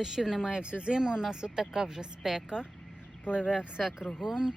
дощів немає всю зиму. У нас от така вже спека. Пливе все кругом.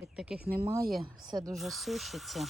Як таких немає, все дуже сушиться.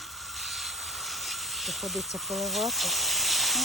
Приходиться поливати. Ну,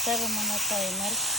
ставимо на таймер.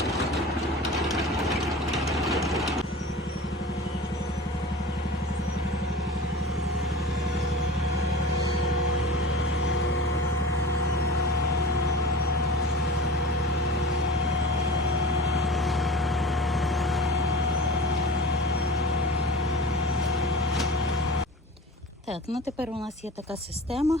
Так, ну тепер у нас є така система.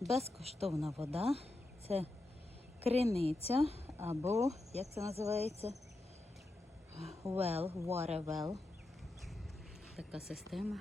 Безкоштовна вода. Це криниця або, як це називається? Well, water well. Така система.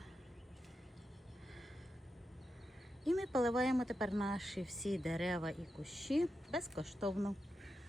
І ми поливаємо тепер наші всі дерева і кущі безкоштовно.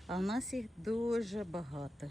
А в нас їх дуже багато.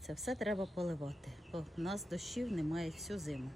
Це все треба поливати, бо в нас дощів немає всю зиму.